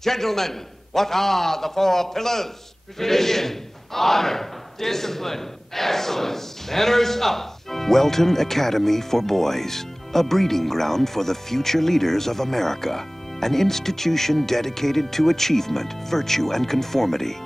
Gentlemen, what are the four pillars? Tradition, honor, discipline, excellence. Manners up. Welton Academy for Boys, a breeding ground for the future leaders of America, an institution dedicated to achievement, virtue, and conformity.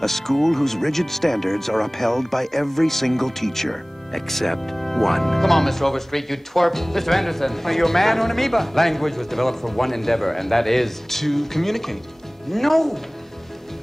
A school whose rigid standards are upheld by every single teacher, except one. Come on, Mr. Overstreet, you twerp. Mr. Anderson, are you a man or an amoeba? Language was developed for one endeavor, and that is to communicate. No,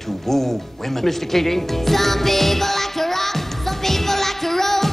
to woo women. Mr. Keating? Some people like to rock, some people like to roll,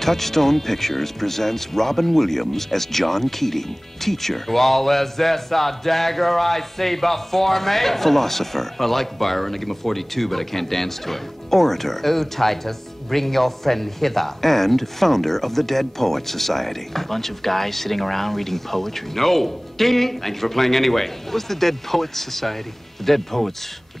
Touchstone Pictures presents Robin Williams as John Keating, teacher, Well, is this a dagger I see before me? philosopher, I like Byron. I give him a 42, but I can't dance to him. orator, Oh, Titus, bring your friend hither. and founder of the Dead Poets Society. A bunch of guys sitting around reading poetry. No! Ding! Thank you for playing anyway. What was the Dead Poets Society? The dead poets were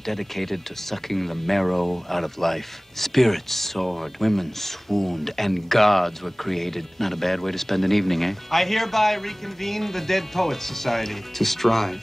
dedicated to sucking the marrow out of life. Spirits soared, women swooned, and gods were created. Not a bad way to spend an evening, eh? I hereby reconvene the Dead Poets Society. To strive,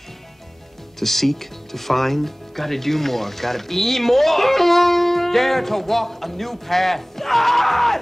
to seek, to find. Gotta do more. Gotta be more. Dare to walk a new path.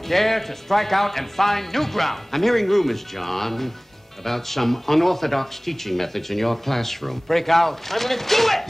Dare to strike out and find new ground. I'm hearing rumors, John, about some unorthodox teaching methods in your classroom. Break out. I'm gonna do it.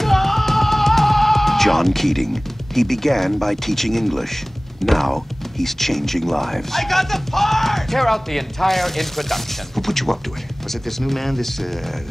John Keating. He began by teaching English. Now he's changing lives. I got the part. Tear out the entire introduction. Who put you up to it? Was it this new man, this, uh,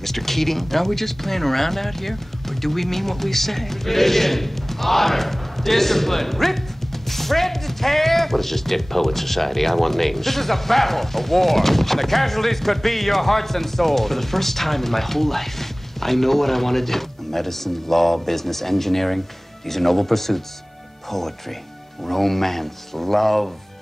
Mr. Keating? Are we just playing around out here? Or do we mean what we say? Tradition, honor, discipline. Rip, shred, tear. What is this Dead Poet Society? I want names. This is a battle, a war. And the casualties could be your hearts and souls. For the first time in my whole life, I know what I want to do. Medicine, law, business, engineering. These are noble pursuits. Poetry, romance, love.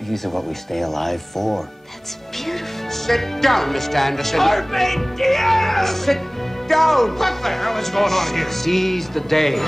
These are what we stay alive for. That's beautiful. Sit down, Mr. Anderson. Sit down. What the hell is going on here? Seize the day.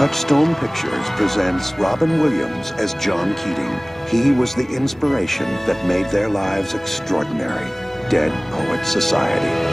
Touchstone Pictures presents Robin Williams as John Keating. He was the inspiration that made their lives extraordinary. Dead Poets Society.